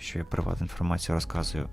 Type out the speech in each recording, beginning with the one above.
що я приватну інформацію розказую.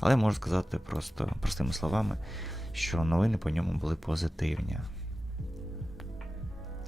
Але можу сказати просто простими словами, що новини по ньому були позитивні.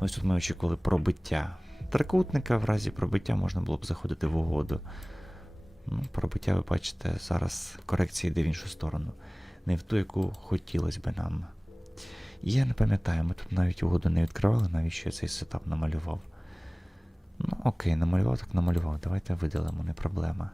Ось тут ми очікували пробиття. Трикутника в разі пробиття можна було б заходити в угоду. Ну, пробиття, ви бачите, зараз корекція йде в іншу сторону. Не в ту, яку хотілося би нам. Я не пам'ятаю, ми тут навіть угоду не відкривали, навіщо я цей сетап намалював. Ну, окей, намалював, так намалював. Давайте видалимо, не проблема.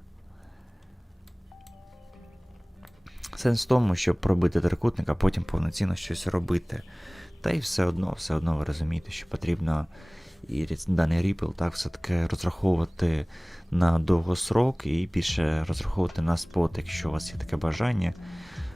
Сенс в тому, щоб пробити трикутник, а потім повноцінно щось робити. Та й все одно, все одно ви розумієте, що потрібно і даний ріпл так все-таки розраховувати на довгосрок і більше розраховувати на спот, якщо у вас є таке бажання,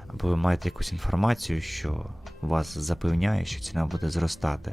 або ви маєте якусь інформацію, що вас запевняє, що ціна буде зростати.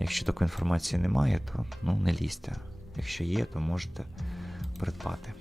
Якщо такої інформації немає, то ну, не лізьте. Якщо є, то можете придбати.